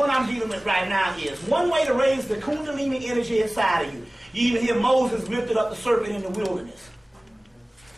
what I'm dealing with right now is one way to raise the kundalini energy inside of you. You even hear Moses lifted up the serpent in the wilderness.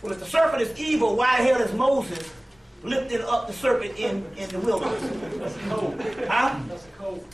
Well, if the serpent is evil, why the hell is Moses lifting up the serpent in, in the wilderness? That's cold. Huh? That's cold.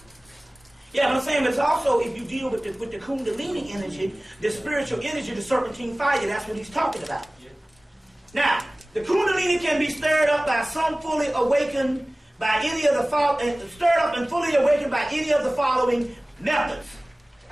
Yeah, but I'm saying it's also if you deal with the, with the kundalini energy, the spiritual energy, the serpentine fire, that's what he's talking about. Now, the kundalini can be stirred up by some fully awakened by any of the fol- and stirred up and fully awakened by any of the following methods.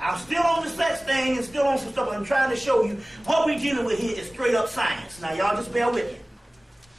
I'm still on the sex thing and still on some stuff. I'm trying to show you what we're dealing with here is straight up science. Now, y'all just bear with me.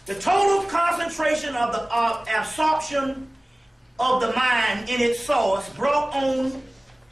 The total concentration of the uh, absorption of the mind in its source brought on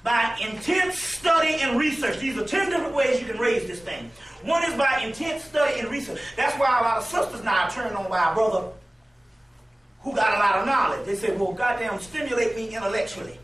by intense study and research. These are 10 different ways you can raise this thing. One is by intense study and research. That's why a lot of sisters now are on by a brother who got a lot of knowledge. They say, well, goddamn, stimulate me intellectually.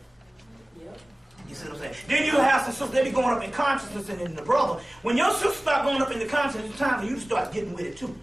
You see what I'm saying? Then you have some sisters, they be going up in consciousness and in the brother. When your sister start going up in the consciousness, it's time for you to start getting with it too.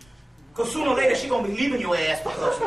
Because sooner or later, she going to be leaving your ass because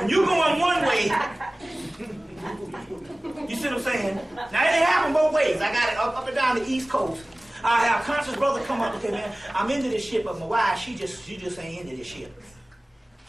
when you going one way, you see what I'm saying? Now, it happen both ways. I got it up, up and down the East Coast. I have conscious brother come up and say, man, I'm into this shit, but my wife, she just, she just ain't into this shit.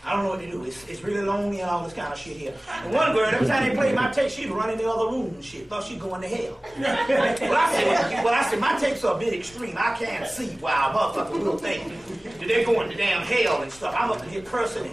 I don't know what to do. It's, it's really lonely and all this kind of shit here. And one girl, every time they played my tape, she'd run in the other room and shit. Thought she'd going to hell. well, I said, well, I said, my tapes are a bit extreme. I can't see motherfucker will think that they're going to damn hell and stuff. I'm up to here cursing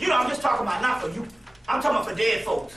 you know, I'm just talking about not for you. I'm talking about for dead folks.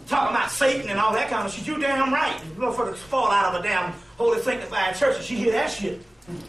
I'm talking about Satan and all that kind of shit. You damn right. You motherfuckers fall out of a damn holy sanctified church and she hear that shit.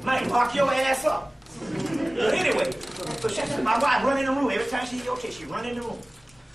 Might lock your ass up. But anyway, so she, my wife run in the room. Every time she hear okay, she run in the room.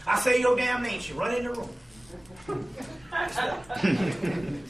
I say your damn name, she run in the room.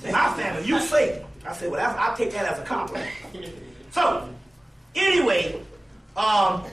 say, my family, you Satan. I said, well, I'll take that as a compliment. So, anyway, um,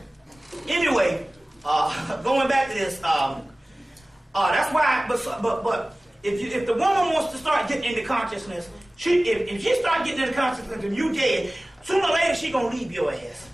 anyway, uh, going back to this, um, uh, that's why, but, but, but if, you, if the woman wants to start getting into consciousness, she, if, if she start getting into consciousness and you dead, sooner or later she gonna leave your ass.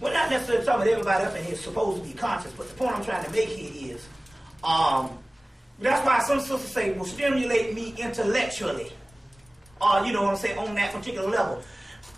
Well, not necessarily talking about everybody up in here supposed to be conscious, but the point I'm trying to make here is, um, that's why some sisters say, will stimulate me intellectually. Or, you know what I'm saying, on that particular level.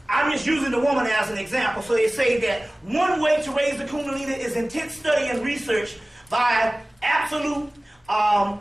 I'm just using the woman as an example. So they say that one way to raise the kundalini is intense study and research by absolute um,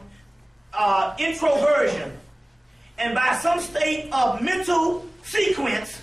uh, introversion and by some state of mental sequence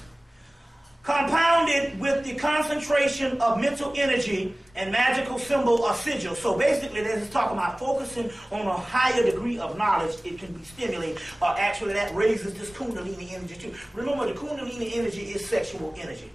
compounded with the concentration of mental energy and magical symbol or sigil. So basically, this is talking about focusing on a higher degree of knowledge. It can be stimulated, or actually, that raises this kundalini energy too. Remember, the kundalini energy is sexual energy.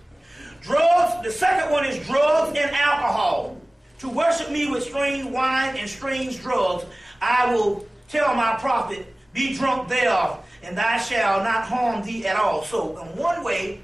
Drugs, the second one is drugs and alcohol. To worship me with strange wine and strange drugs, I will tell my prophet, Be drunk thereof, and thou shalt not harm thee at all. So, in one way,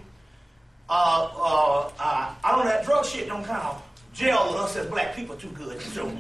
uh, uh, uh, I don't know, that drug shit don't kind of gel with us as black people too good. So,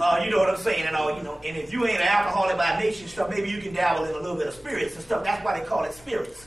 uh, you know what I'm saying and all, you know. And if you ain't an alcoholic by nature stuff, maybe you can dabble in a little bit of spirits and stuff. That's why they call it spirits.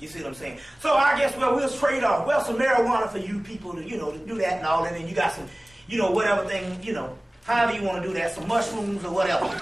You see what I'm saying? So I guess, well, we'll trade off. Well, some marijuana for you people to, you know, to do that and all, that, and you got some, you know, whatever thing, you know, however you want to do that, some mushrooms or whatever.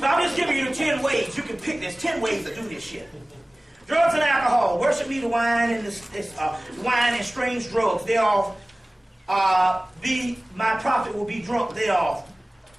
so I'm just giving you the 10 ways. You can pick, there's 10 ways to do this shit. Drugs and alcohol. Worship me the wine and this, uh, wine and strange drugs. Thereof, uh, be my prophet will be drunk thereof,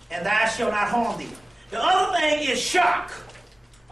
and thou shalt not harm thee. The other thing is shock,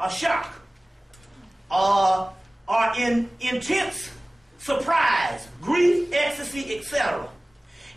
a shock, uh, or in intense surprise, grief, ecstasy, etc.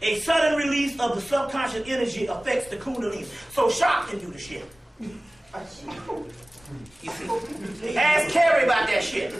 A sudden release of the subconscious energy affects the kundalini. So shock can do the shit. You see? Ask Carrie about that shit.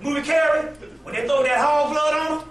Movie Carrie, when they throw that hog blood on her.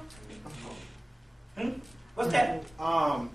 Hmm? What's that? Um,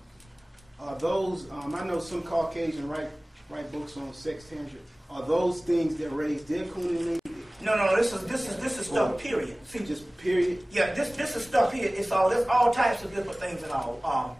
are those, um, I know some Caucasian write, write books on sex tangent. Are those things that raise their kundalini? No, no, this is this is this is stuff. Period. See, Just period? yeah, this this is stuff here. It's all there's all types of different things and all. Um,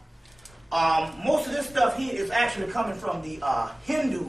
um, most of this stuff here is actually coming from the uh, Hindu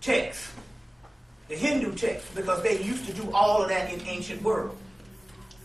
text, the Hindu text, because they used to do all of that in ancient world.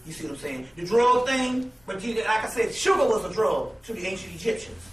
You see what I'm saying? The drug thing, but like I said, sugar was a drug to the ancient Egyptians.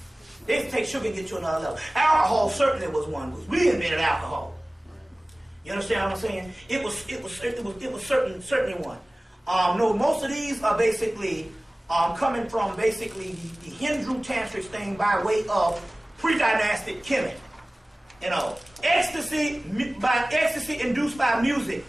They used to take sugar and get you another level. Alcohol certainly was one. Because we invented alcohol. You understand what I'm saying? It was it was it was it was certain certainly one. Um, no, most of these are basically um, coming from basically the, the Hindu tantric thing by way of pre-dynastic Kemet. You know, ecstasy by ecstasy induced by music,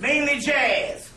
mainly jazz,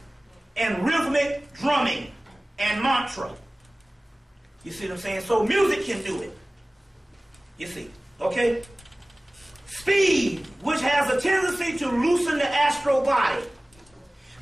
and rhythmic drumming and mantra. You see what I'm saying? So music can do it. You see, okay? Speed, which has a tendency to loosen the astral body,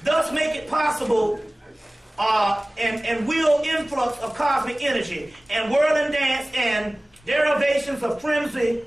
thus make it possible uh, and, and will influx of cosmic energy and whirling dance and derivations of frenzy,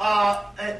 uh, uh,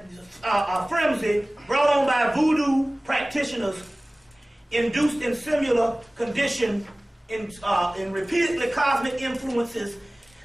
uh, frenzy brought on by voodoo practitioners induced in similar condition in, uh, in repeatedly cosmic influences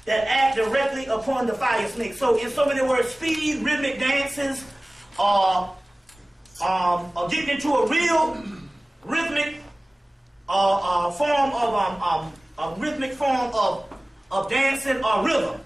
that act directly upon the fire snake. So, in so many words, speed, rhythmic dances, uh, um, are getting into a real rhythmic uh, uh, form of um, um, a rhythmic form of, of dancing or rhythm.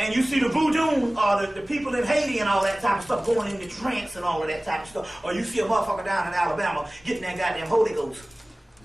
And you see the voodoo, uh, the, the people in Haiti and all that type of stuff going into trance and all of that type of stuff. Or you see a motherfucker down in Alabama getting that goddamn Holy Ghost.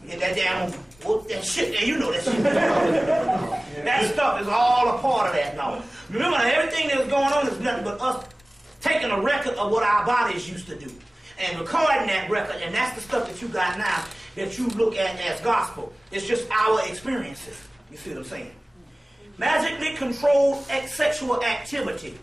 And that damn, whoop, that shit there, you know that shit. that stuff is all a part of that now. Remember, everything that's going on is nothing but us taking a record of what our bodies used to do and recording that record, and that's the stuff that you got now that you look at as gospel. It's just our experiences. You see what I'm saying? Magically controlled sexual activity,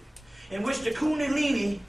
in which the Kundalini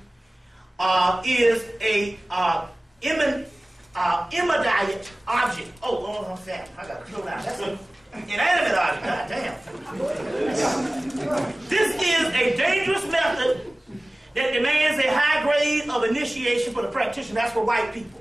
uh, is a uh, uh, object. Oh, oh, I'm sad. I got to slow down. That's an inanimate object. God damn. this is a dangerous method that demands a high grade of initiation for the practitioner. That's for white people.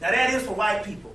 Now that is for white people.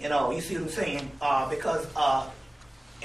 You know, you see what I'm saying? Uh, because, uh,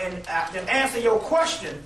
and uh, to answer your question,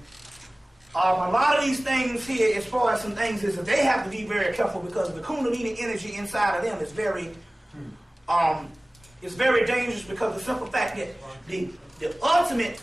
um, a lot of these things here, as far as some things, is that they have to be very careful because the Kundalini energy inside of them is very, um, it's very dangerous because the simple fact that the the ultimate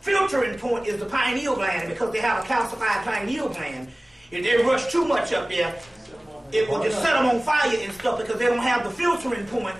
filtering point is the pineal gland because they have a calcified pineal gland. If they rush too much up there, it will just set them on fire and stuff because they don't have the filtering point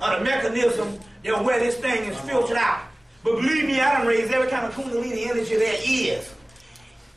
or the mechanism where this thing is filtered out. But believe me, I done raised every kind of kundalini energy there is.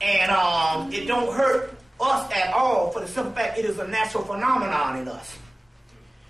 And um, it don't hurt us at all for the simple fact it is a natural phenomenon in us.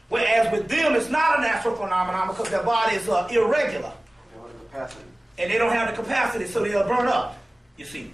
Whereas with them, it's not a natural phenomenon because their bodies are irregular. And they don't have the capacity, so they'll burn up, you see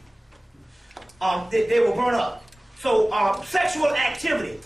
um, they, they, will burn up. So uh, sexual activity.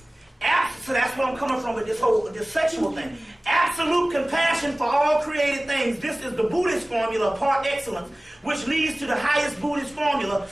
So that's where I'm coming from with this whole this sexual thing. Absolute compassion for all created things. This is the Buddhist formula par excellence, which leads to the highest Buddhist formula.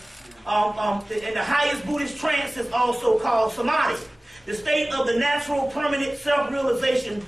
Um, um, and the highest Buddhist trance is also called samadhi. The state of the natural, permanent self-realization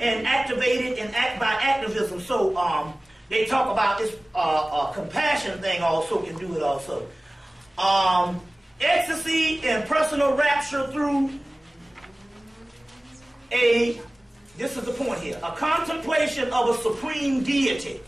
and activated and act by activism. So um, they talk about this uh, uh, compassion thing also can do it also um, ecstasy and personal rapture through a, this is the point here, a contemplation of a supreme deity.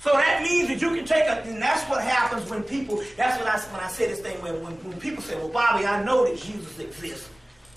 So that means that you can take a, and that's what happens when people, that's what I, when I say this thing, when, when, when people say, well, Bobby, I know that Jesus exists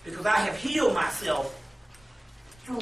because I have healed myself through,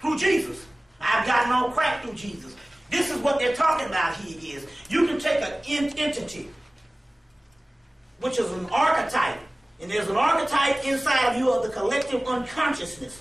through Jesus. I've gotten on crack through Jesus. This is what they're talking about here is, you can take an entity, which is an archetype. And there's an archetype inside of you of the collective unconsciousness.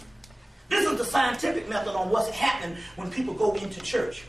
This is the scientific method on what's happening when people go into church.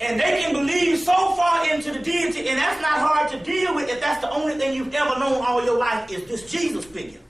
And they can believe so far into the deity, and that's not hard to deal with if that's the only thing you've ever known all your life is this Jesus figure.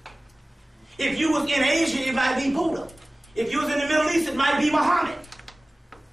If you was in Asia, it might be Buddha. If you was in the Middle East, it might be Muhammad.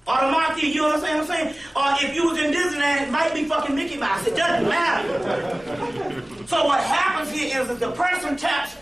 Or the you understand what I'm saying? Or uh, if you was in Disneyland, it might be fucking Mickey Mouse. It doesn't matter. so what happens here is that the person taps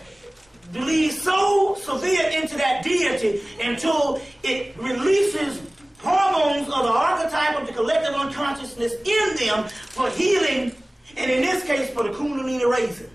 believes so severe into that deity until it releases hormones of the archetype of the collective unconsciousness in them for healing, and in this case, for the Kundalini raising.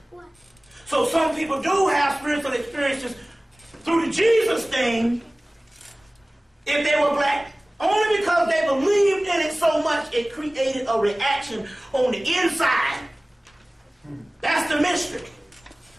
So some people do have spiritual experiences through the Jesus thing if they were black only because they believed in it so much, it created a reaction on the inside That's the mystery.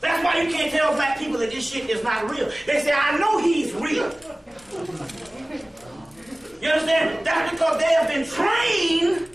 That's why you can't tell black people that this shit is not real. They say, I know he's real. You understand? That's because they have been trained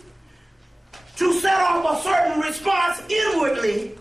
to set off a certain response inwardly.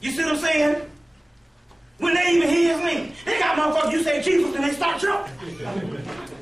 You see what I'm saying? When they even hear his name. They got motherfuckers, you say Jesus, and they start jumping.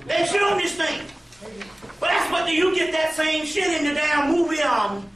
They shit on this thing. But that's what you get that same shit in the damn movie um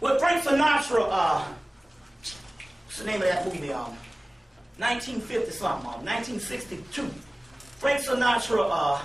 with Frank Sinatra, uh what's the name of that movie? Um 1950 something, um, 1962. Frank Sinatra,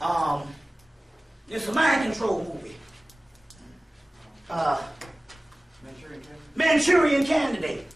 uh um it's a mind control movie. Uh Manchurian Candidate. Manchurian candidate.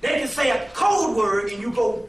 They can say a code word and you go,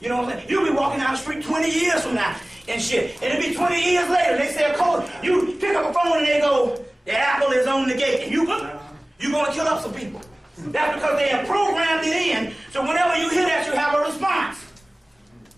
you know what I'm saying? You'll be walking down the street 20 years from now and shit. And it'll be 20 years later. They say a code. You pick up a phone and they go, the apple is on the gate. And you uh, go, you're going to kill up some people. That's because they have programmed it in. So whenever you hear that, you have a response.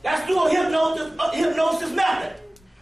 That's through a hypnosis, a hypnosis method.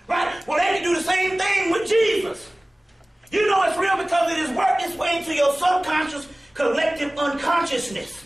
Right? Well, they can do the same thing with Jesus. You know it's real because it has worked its way into your subconscious collective unconsciousness.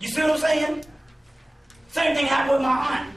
You see what I'm saying? Same thing happened with my aunt.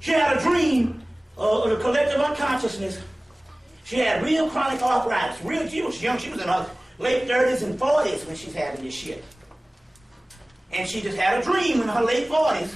She had a dream of the collective unconsciousness. She had real chronic arthritis. Real, she was young. She was in her late 30s and 40s when she's having this shit. And she just had a dream in her late 40s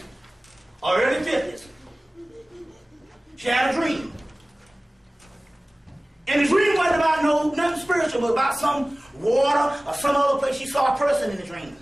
or early 50s. She had a dream. And the dream wasn't about no nothing spiritual, but about some water or some other place. She saw a person in the dream.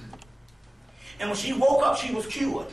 And when she woke up, she was cured.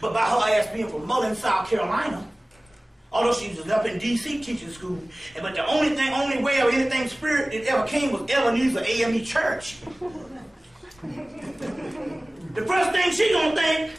But by her ass being from Mullins, South Carolina, although she was up in D.C. teaching school, and but the only thing, only way of anything spirit that ever came was Ebenezer AME Church. the first thing she gonna think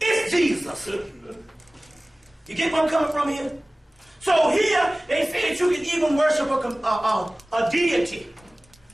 is Jesus. You get where I'm coming from here? So here they say that you can even worship a, a, a, a deity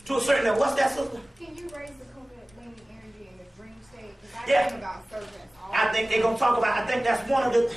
to a certain level. What's that, sister? Can you raise the Kundalini energy in the dream state? Because I Yeah. about. I think they're gonna talk about. I think that's one of the.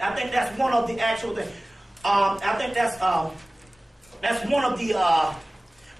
I think that's one of the actual things. Um, I think that's um, that's one of the uh,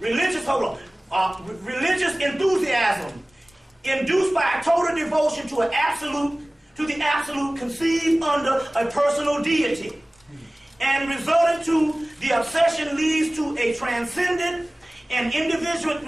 religious. Hold on. Uh, re- religious enthusiasm induced by a total devotion to an absolute, to the absolute conceived under a personal deity, and resulting to the obsession leads to a transcendent and individual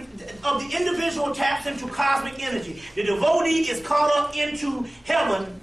of the individual taps into cosmic energy. The devotee is caught up into heaven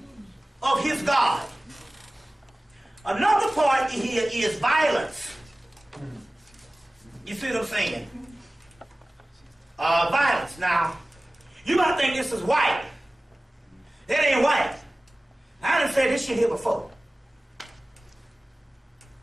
of his God. Another part here is violence. You see what I'm saying? Uh, violence. Now, you might think this is white. It ain't white. I done said this shit here before.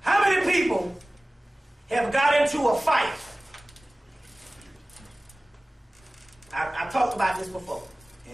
How many people have got into a fight? I, I talked about this before.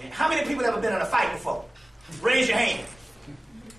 And how many people ever been in a fight before? Raise your hand.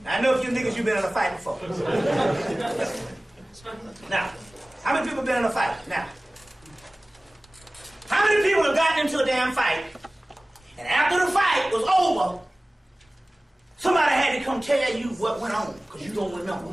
Now, I know if you niggas you've been in a fight before. now, how many people been in a fight? Now, how many people have gotten into a damn fight, and after the fight was over, somebody had to come tell you what went on, because you don't remember.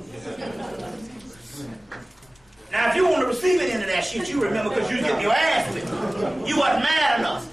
Now, if you want to receive it into that shit, you remember because you get your ass whipped. You wasn't mad enough.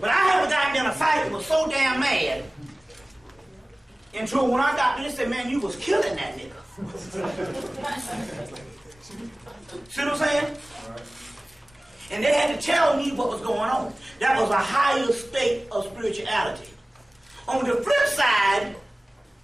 But I haven't gotten in a fight that was so damn mad until when I got there, they said, man, you was killing that nigga. See what I'm saying? And they had to tell me what was going on. That was a higher state of spirituality. On the flip side,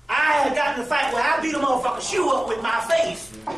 I had gotten a fight where I beat a motherfucker shoe up with my face. and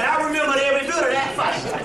I remembered every bit of that fight.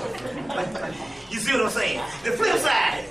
You see what I'm saying? The flip side,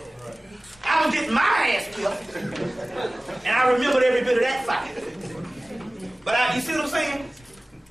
I was getting my ass whipped. And I remembered every bit of that fight. But I, you see what I'm saying?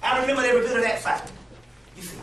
I remembered every bit of that fight. You see?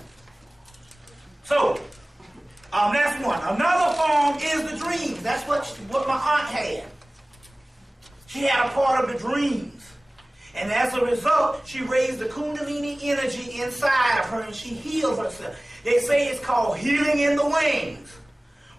So, um, that's one. Another form is the dreams. That's what, what my aunt had. She had a part of the dreams. And as a result, she raised the Kundalini energy inside of her and she healed herself. They say it's called healing in the wings.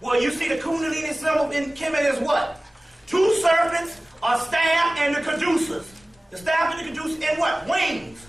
Well, you see the Kundalini symbol in Kemet is what? Two serpents, a staff, and the caduceus. The staff and the caduceus and what? Wings.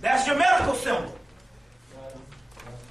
That's your medical symbol.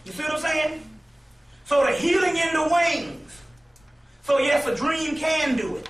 You see what I'm saying? So the healing in the wings. So yes, a dream can do it.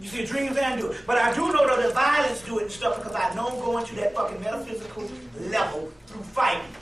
You see, dreams can do it. But I do know that the violence do it and stuff because I know I'm going to that fucking metaphysical level through fighting.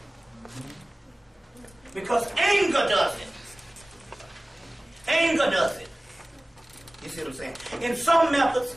Because anger does it. Anger does it. You see what I'm saying? In some methods,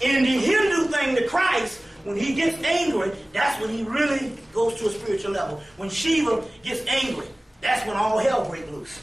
in the Hindu thing, the Christ, when he gets angry, that's when he really goes to a spiritual level. When Shiva gets angry, that's when all hell breaks loose.